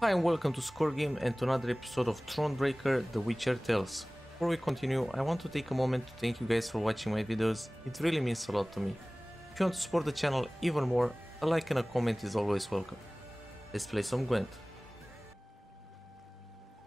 Hi and welcome to Score Game and to another episode of Thronebreaker The Witcher Tales. Before we continue, I want to take a moment to thank you guys for watching my videos, it really means a lot to me. If you want to support the channel even more, a like and a comment is always welcome. Let's play some Gwent.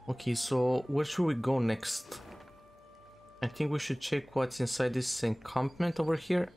Okay, so where should we go next? I think we should check what's inside this encampment over here,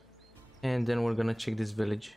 and then we're gonna check this village.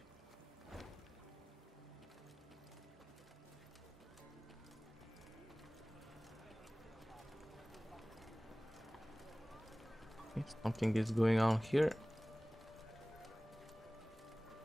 Something is going on here.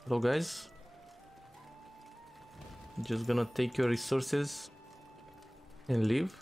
Hello guys. Just gonna take your resources and leave.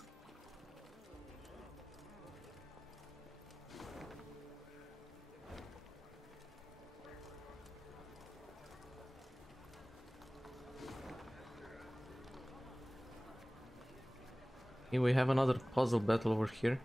We have another puzzle battle over here.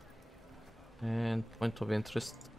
And point of interest.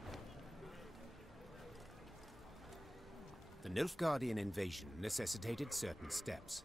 The Nilfgaardian invasion necessitated certain steps.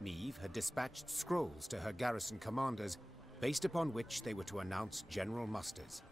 Meve had dispatched scrolls to her garrison commanders, based upon which they were to announce general musters.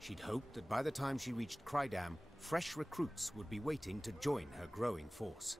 She'd hoped that by the time she reached Krydam, fresh recruits would be waiting to join her growing force.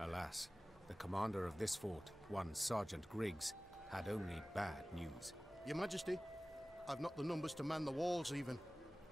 Alas, the commander of this fort, one Sergeant Griggs, had only bad news. Your Majesty, I've not the numbers to man the walls even.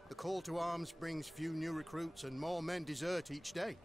The call to arms brings few new recruits and more men desert each day.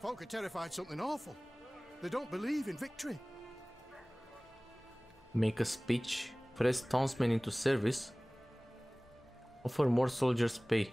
Folk are terrified something awful. They don't believe in victory. Make a speech. Press townsmen into service. Offer more soldiers pay.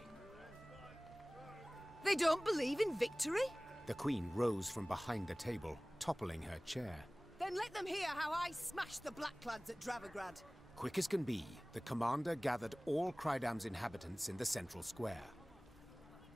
They don't believe in victory? The queen rose from behind the table, toppling her chair. Then let them hear how I smashed the Blackclads at Dravograd. Quick as can be, the commander gathered all Krydam's inhabitants in the central square.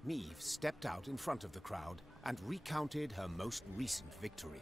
Meve stepped out in front of the crowd and recounted her most recent victory.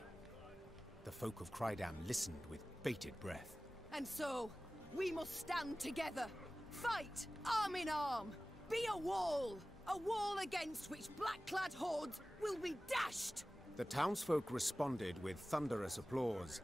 The folk of Krydam listened with bated breath. And so, we must stand together. Fight, arm in arm. Be a wall. A wall against which black-clad hordes will be dashed. The townsfolk responded with thunderous applause,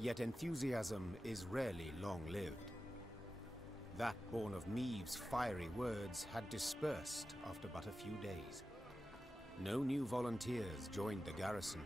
yet enthusiasm is rarely long-lived. That born of Meve's fiery words had dispersed after but a few days. No new volunteers joined the garrison,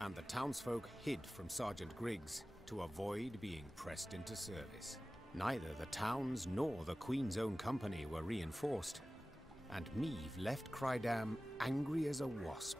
and the townsfolk hid from Sergeant Griggs to avoid being pressed into service. Neither the towns nor the Queen's own company were reinforced, and Meve left Krydam angry as a wasp.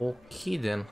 Okay then.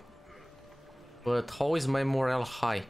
But how is my morale high?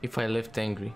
If I left angry.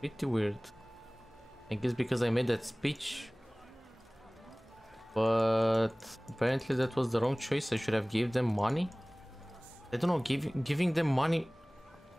Pretty weird. I guess because I made that speech. But apparently that was the wrong choice. I should have gave them money. I don't know, give, giving them money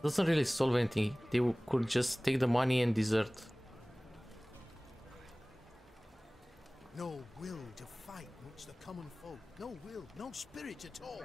doesn't really solve anything. They could just take the money and desert. No will to the common folk. No will, no spirit at all.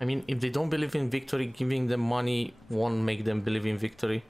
I mean, if they don't believe in victory, giving them money won't make them believe in victory.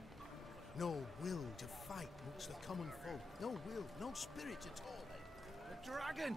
No will to fight amongst the common folk. No will, no spirit at all. A dragon!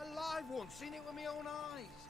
A live one, seen it with my own eyes.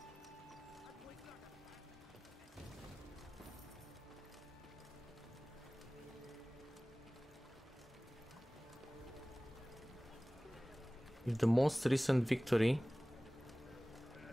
If the most recent victory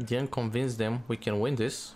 didn't convince them we can win this,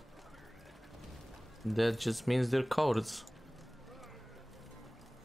that just means they're cowards.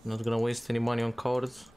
Not gonna waste any money on cowards.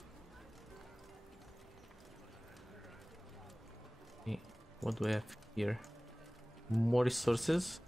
What do I have here? More resources.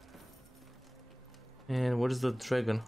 And what is the dragon?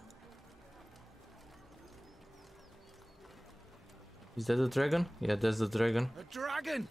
Is that the dragon? Yeah, that's the dragon. A dragon!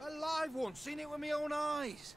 A live one, seen it with my own eyes.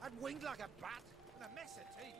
Had winged like a bat and a mess of teeth.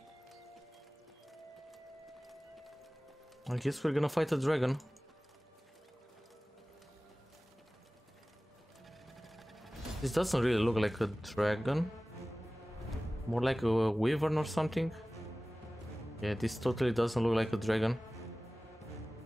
I guess we're gonna fight a dragon. This doesn't really look like a dragon. More like a wyvern or something. Yeah, this totally doesn't look like a dragon.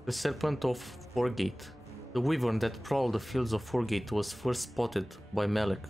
The Serpent of Forgate. The wyvern that prowled the fields of Forgate was first spotted by Malek,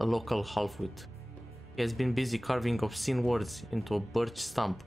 a local halfwit. He has been busy carving obscene words into a birch stump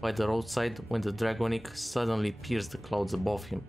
by the roadside when the draconid suddenly pierced the clouds above him.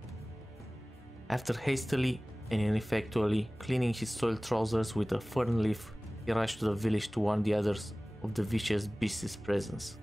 After hastily and ineffectually cleaning his soiled trousers with a fern leaf, he rushed to the village to warn the others of the vicious beast's presence.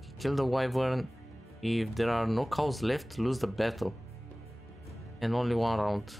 He killed the wyvern. If there are no cows left, lose the battle. And only one round.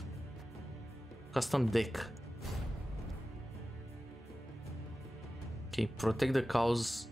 Custom deck. Okay, protect the cows.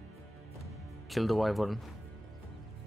Kill the wyvern.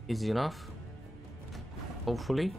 Easy enough. Hopefully.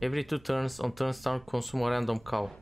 Every two turns on turn start consume a random cow.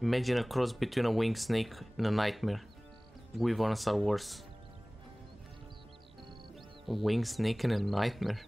Imagine a cross between a winged snake and a nightmare. Wyverns are worse. A winged snake and a nightmare.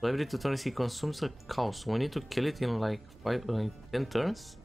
So every two turns he consumes a cow, so we need to kill it in like five, uh, 10 turns?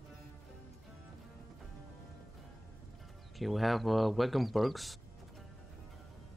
Okay, we have uh, Wagenburgs,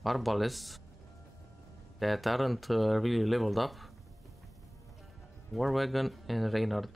Arbalists that aren't uh, really leveled up. War Wagon and Reynard.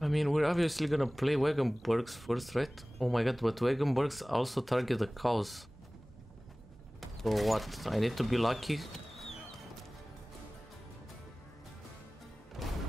I mean, we're obviously gonna play Wagenburgs first, right? Oh my god, but Wagenburgs also target the cows. So what? I need to be lucky?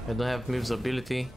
I don't have Meve's ability.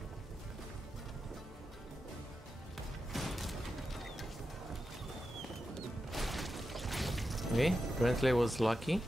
Okay, apparently I was lucky.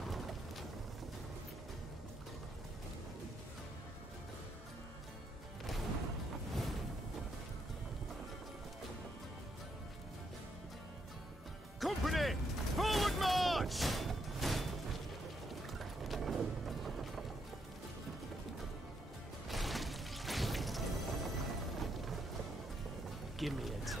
Give me a time.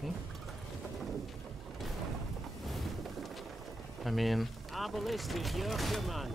Hmm? I mean, Arbalist is your command.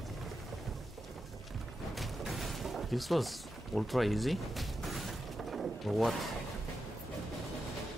this was ultra easy. Or what?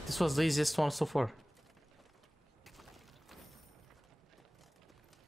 This was the easiest one so far.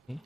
Hmm?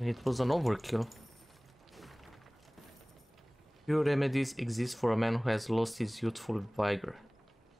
And it was an overkill. Few remedies exist for a man who has lost his youthful vigor.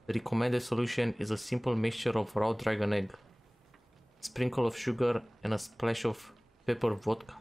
The recommended solution is a simple mixture of raw dragon egg, a sprinkle of sugar, and a splash of pepper vodka.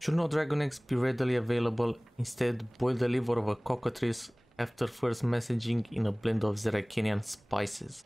Should no dragon eggs be readily available, instead boil the liver of a cockatrice after first messaging in a blend of Zerrikanian spices.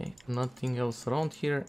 Okay, nothing else around here.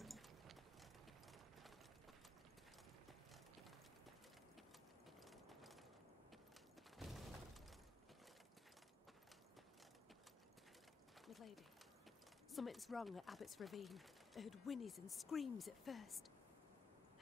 Wrong at Abbott's Ravine. I heard whinnies and screams at first.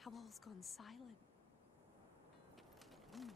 Now all's gone silent. Hmm.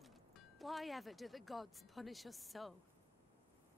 Why ever do the gods punish us so?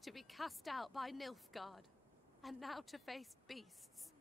To be cast out by Nilfgaard, and now to face beasts.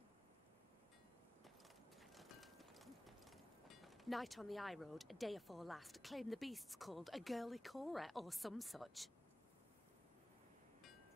Night on the High Road, a day afore last, claimed the beasts called a girly Cora or some such.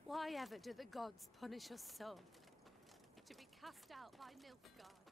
Why ever do the gods punish us so? To be cast out by Nilfgaard,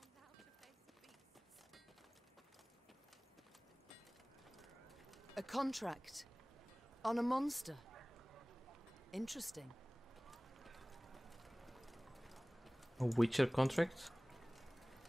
and now to face beasts. A contract on a monster. Interesting. A Witcher contract?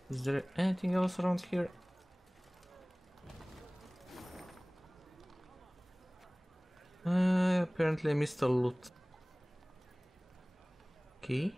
Is there anything else around here? Uh, apparently I missed a loot. Okay.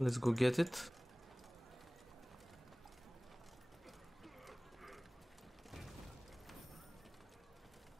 Let's go get it.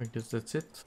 I guess that's it.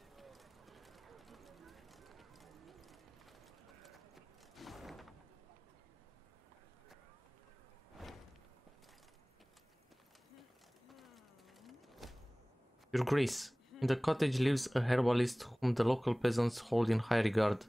Your Grace, in the cottage lives a herbalist whom the local peasants hold in high regard.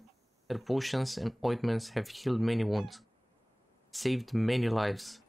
Her potions and ointments have healed many wounds, saved many lives.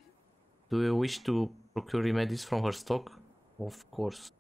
Do you wish to procure remedies from her stock? Of course.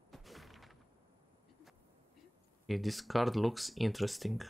Okay, this card looks interesting.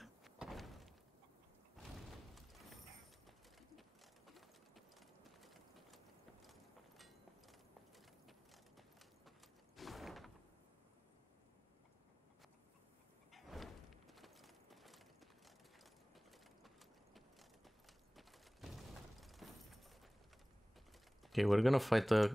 Okay, we're gonna fight a,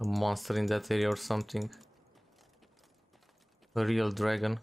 a monster in that area or something. A real dragon.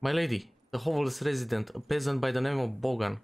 My lady, the homeless resident, a peasant by the name of Bogan,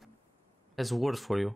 has word for you.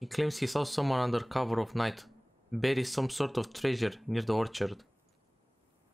He claims he saw someone under cover of night bury some sort of treasure near the orchard.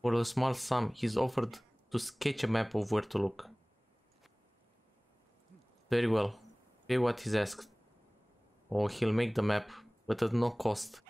For a small sum, he's offered to sketch a map of where to look. Very well. Pay what he's asked. Or he'll make the map, but at no cost.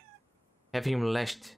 Have him lashed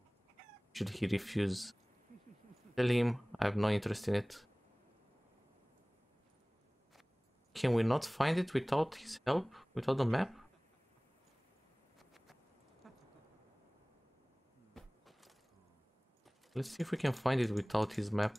should he refuse. Tell him I have no interest in it. Can we not find it without his help? Without the map? Let's see if we can find it without his map.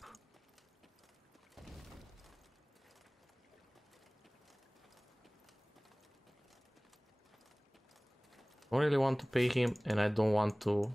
Don't really want to pay him and I don't want to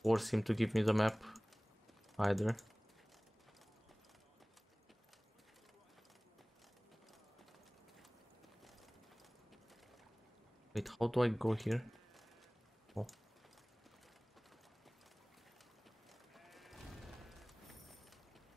force him to give me the map either. Wait, how do I go here? Oh.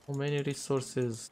How many resources?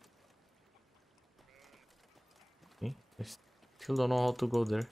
Okay, I still don't know how to go there.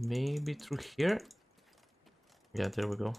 Maybe through here? Yeah, there we go.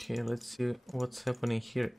Okay, let's see what's happening here.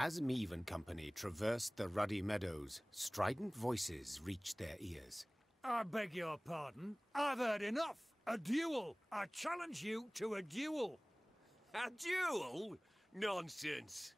As Meve and Company traversed the ruddy meadows, strident voices reached their ears. I beg your pardon. I've heard enough. A duel. I challenge you to a duel. A duel? Nonsense.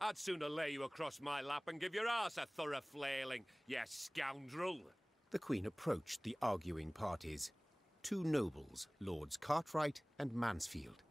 I'd sooner lay you across my lap and give your ass a thorough flailing, you scoundrel. The Queen approached the arguing parties. Two nobles, Lords Cartwright and Mansfield.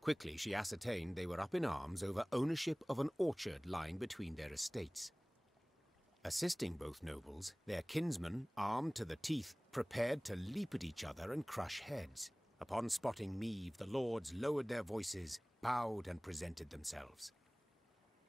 Quickly she ascertained they were up in arms over ownership of an orchard lying between their estates. Assisting both nobles, their kinsmen, armed to the teeth, prepared to leap at each other and crush heads. Upon spotting Meve, the lords lowered their voices, bowed and presented themselves.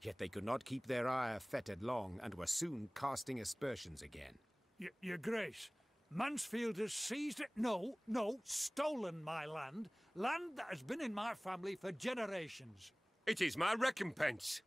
Yet they could not keep their ire fettered long, and were soon casting aspersions again. Y your Grace, Mansfield has seized it. No, no, stolen my land. Land that has been in my family for generations. It is my recompense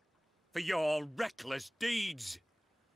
for your reckless deeds.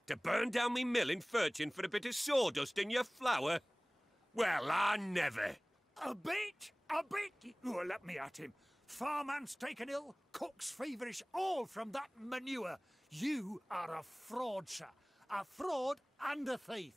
To burn down me mill in Furchin for a bit of sawdust in your flour? Well, I never. A bit? A bit? Oh, let me at him. Farmhands taken ill, cooks feverish, all from that manure. You are a fraud, sir. A fraud and a thief.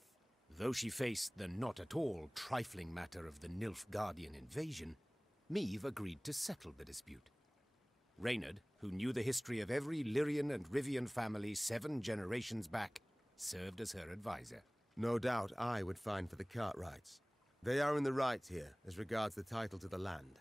Though she faced the not at all trifling matter of the Nilfgaardian invasion, Meve agreed to settle the dispute. Reynard, who knew the history of every Lyrian and Rivian family seven generations back, served as her advisor. No doubt I would find for the Cartwrights. They are in the right here, as regards the title to the land.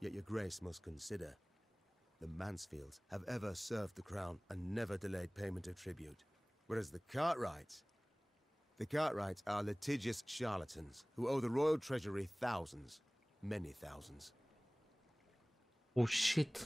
Yet your grace must consider. The Mansfields have ever served the crown and never delayed payment of tribute. Whereas the Cartwrights... The Cartwrights are litigious charlatans who owe the royal treasury thousands, many thousands. Oh shit.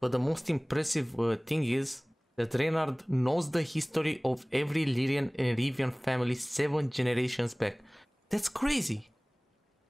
But the most impressive uh, thing is that Reynard knows the history of every Lyrian and Rivian family seven generations back. That's crazy.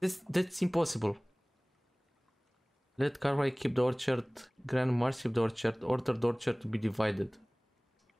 That's, that's impossible. Let Cartwright keep the orchard, grant Marcy the orchard, order the orchard to be divided.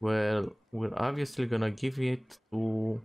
Well, we're obviously gonna give it to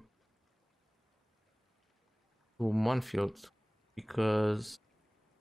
to Manfield because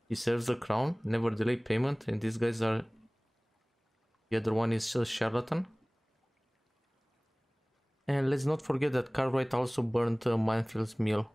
he serves the crown, never delay payment, and these guys are the other one is a charlatan. And let's not forget that Cartwright also burned uh, Manfield's mill.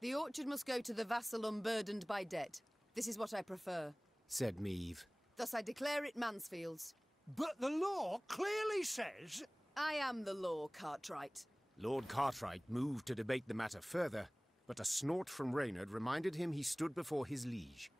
The orchard must go to the vassal unburdened by debt. This is what I prefer. said Meve. Thus I declare it Mansfield's. But the law clearly says I am the law, Cartwright. Lord Cartwright moved to debate the matter further, but a snort from Reynard reminded him he stood before his liege.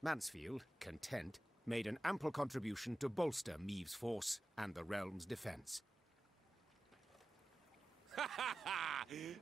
Mansfield, content, made an ample contribution to bolster Meve's force and the realm's defense.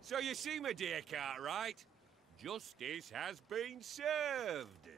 so you see, my dear Cartwright, justice has been served.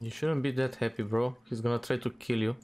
You shouldn't be that happy, bro. He's gonna try to kill you.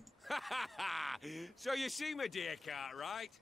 so you see, my dear Cartwright,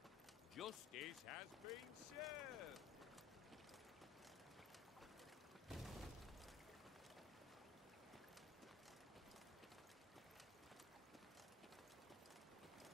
justice has been served.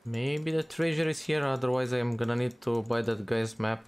Maybe the treasure is here, otherwise I'm gonna need to buy that guy's map.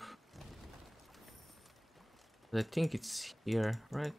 I think it's here, right?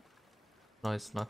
No, it's not.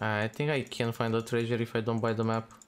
Ah, I think I can find the treasure if I don't buy the map.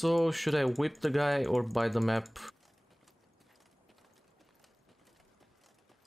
So should I whip the guy or buy the map?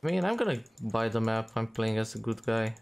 I mean, I'm gonna buy the map. I'm playing as a good guy.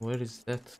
Where is that?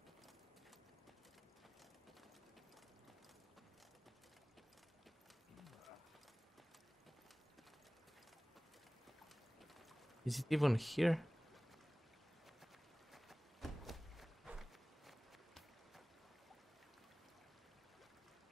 Is it even here?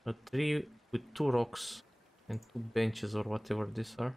Uh, A tree with two rocks and two benches or whatever these are.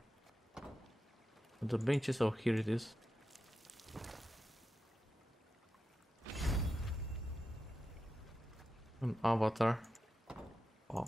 The benches, oh here it is. An avatar. Oh.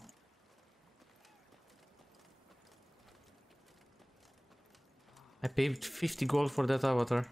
I paid 50 gold for that avatar.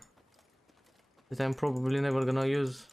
That I'm probably never gonna use.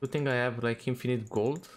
You think I have like infinite gold?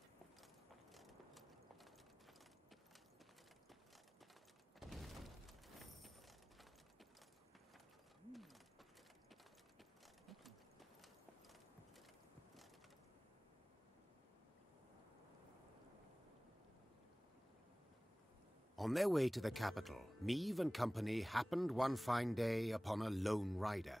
Way to the capital, Meve and company happened one fine day upon a lone rider.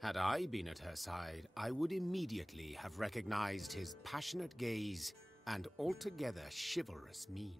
Had I been at her side, I would immediately have recognized his passionate gaze and altogether chivalrous mien.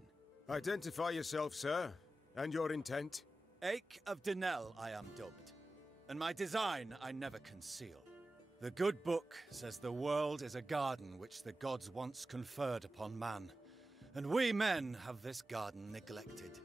Identify yourself, sir, and your intent. Eyck of Denesle I am dubbed, and my design I never conceal. The good book says the world is a garden which the gods once conferred upon man, and we men have this garden neglected.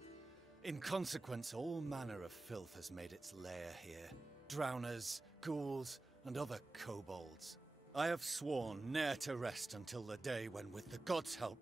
In consequence, all manner of filth has made its lair here. Drowners, ghouls, and other kobolds. I have sworn ne'er to rest until the day when, with the gods' help,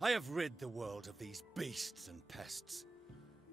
I have rid the world of these beasts and pests.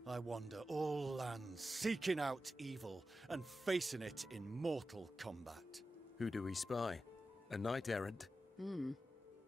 I wander all lands, seeking out evil and facing it in mortal combat. Who do we spy? A knight errant? Hmm.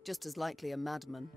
Just as likely a madman.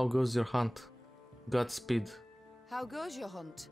How goes your hunt? Godspeed. How goes your hunt?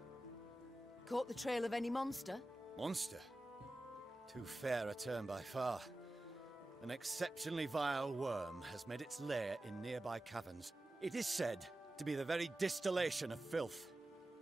Caught the trail of any monster? Monster? Too fair a term by far. An exceptionally vile worm has made its lair in nearby caverns. It is said to be the very distillation of filth.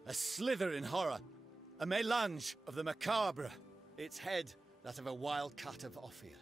A slithering horror. A melange of the macabre. Its head, that of a wild cat of Ophir.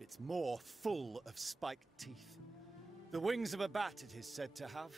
Its maw full of spiked teeth. The wings of a bat it is said to have.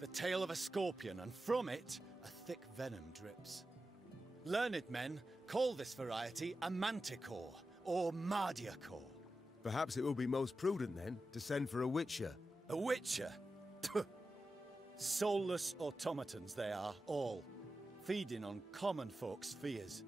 The tail of a scorpion, and from it, a thick venom drips. Learned men call this variety a manticore, or mardiacore. Perhaps it will be most prudent then to send for a witcher. A witcher? Soulless automatons they are, all, feeding on common folk's fears.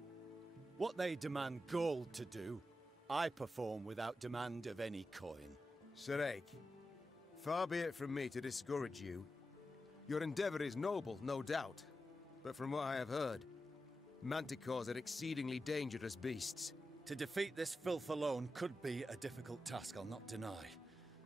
What they demand gold to do, I perform without demand of any coin. Sir far be it from me to discourage you. Your endeavor is noble, no doubt. But from what I have heard, manticores are exceedingly dangerous beasts. To defeat this filth alone could be a difficult task, I'll not deny.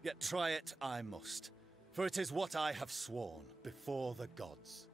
Yet try it I must, for it is what I have sworn before the gods.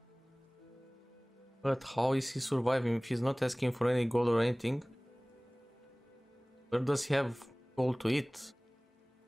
But how is he surviving if he's not asking for any gold or anything? Where does he have gold to eat,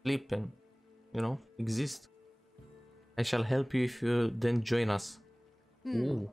sleep and, you know, exist? I shall help you if you then join us. Hmm. Ooh.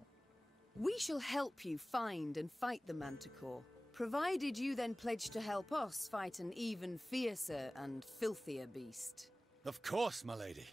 We shall help you find and fight the Manticore, provided you then pledge to help us fight an even fiercer and filthier beast. Of course, my lady.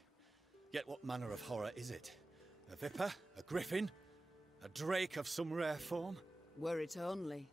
Yet what manner of horror is it? A viper? A griffin? A drake of some rare form? Were it only.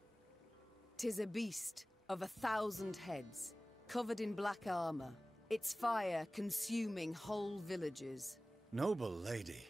Tis a beast of a thousand heads, covered in black armor, its fire consuming whole villages. Noble lady.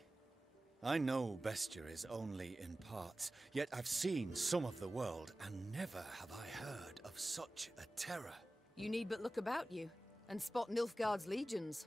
I know Bestia is only in parts, yet I've seen some of the world, and never have I heard of such a terror. You need but look about you, and spot Nilfgaard's legions.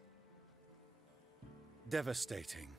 Devastating.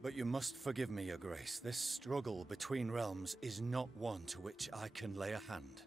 But you must forgive me, Your Grace. This struggle between realms is not one to which I can lay a hand.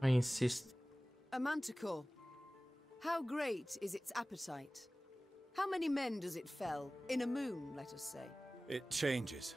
I insist. A manticore. How great is its appetite? How many men does it fell? In a moon, let us say. It changes.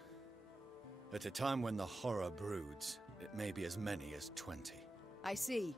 At a time when the horror broods, it may be as many as twenty. I see.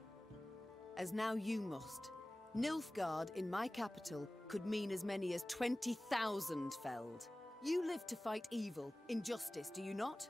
As now you must. Nilfgaard in my capital could mean as many as 20,000 felled. You live to fight evil, injustice, do you not?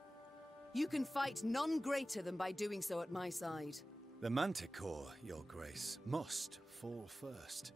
You can fight none greater than by doing so at my side. The Manticore, Your Grace, must fall first.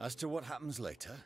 As to what happens later,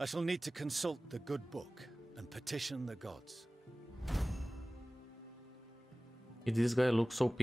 I shall need to consult the good book and petition the gods. If This guy looks OP.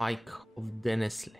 Eyck of Denesle.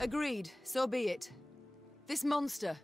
Agreed, so be it. This monster,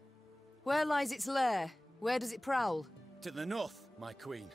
where lies its lair? Where does it prowl? To the north, my queen.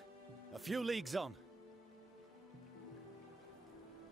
A few leagues on.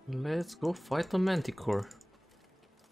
Let's go fight a manticore.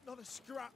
Not a scrap.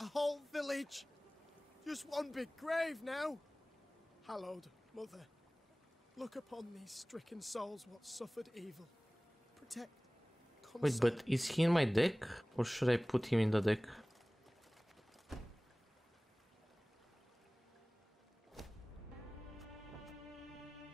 A whole village. Just one big grave now. Hallowed, Mother. Look upon these stricken souls what suffered evil. Protect. Wait, but is he in my deck? Or should I put him in the deck?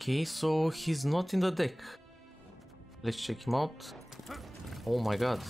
Okay, so he's not in the deck. Let's check him out. Oh my god.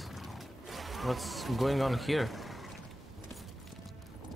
What's going on here?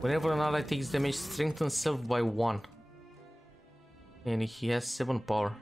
Whenever an ally takes damage, strengthen self by 1. And he has 7 power.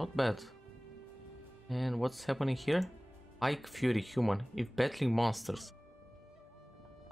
Not bad. And what's happening here? Eyck Fury Human, if battling monsters.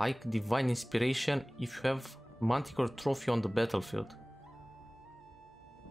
Eyck Divine Inspiration, if you have Manticore Trophy on the battlefield.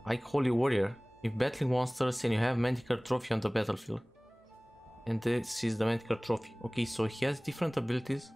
Eyck Holy Warrior, if battling monsters and you have Manticore Trophy on the battlefield. And this is the Manticore Trophy. Okay, so he has different abilities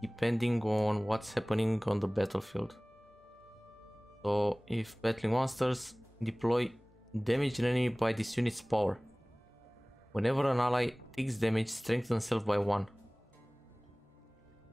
depending on what's happening on the battlefield. So if battling monsters, deploy damage an enemy by this unit's power. Whenever an ally takes damage, strengthen self by 1.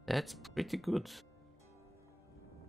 That's pretty good.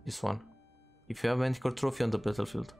This one. If you have Manticore Trophy on the battlefield.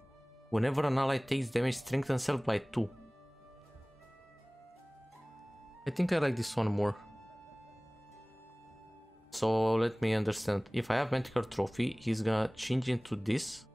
Whenever an ally takes damage, strengthen self by 2. I think I like this one more. So let me understand. If I have Manticore Trophy, he's gonna change into this.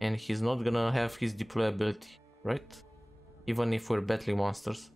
And he's not gonna have his deployability, right? Even if we're battling monsters.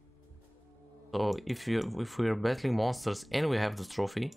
So if you if we're battling monsters and we have the trophy,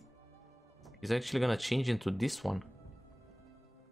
he's actually gonna change into this one.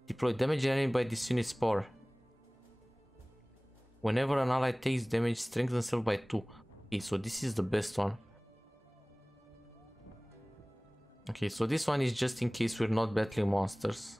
Deploy damage enemy by this unit's power. Whenever an ally takes damage, strengthen self by 2. Okay, so this is the best one. Okay, so this one is just in case we're not battling monsters.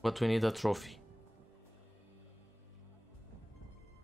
But we need a trophy.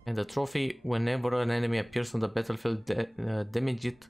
And the trophy, whenever an enemy appears on the battlefield, da uh, damage it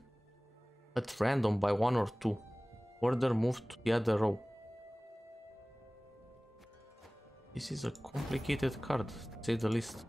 at random by 1 or 2. Order move to the other row. This is a complicated card, to say the least.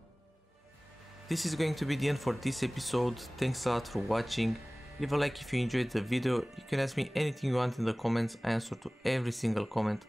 This is going to be the end for this episode. Thanks a lot for watching. Leave a like if you enjoyed the video. You can ask me anything you want in the comments. I answer to every single comment.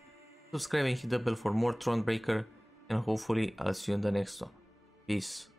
Subscribe and hit the bell for more Thronebreaker. And hopefully I'll see you in the next one. Peace.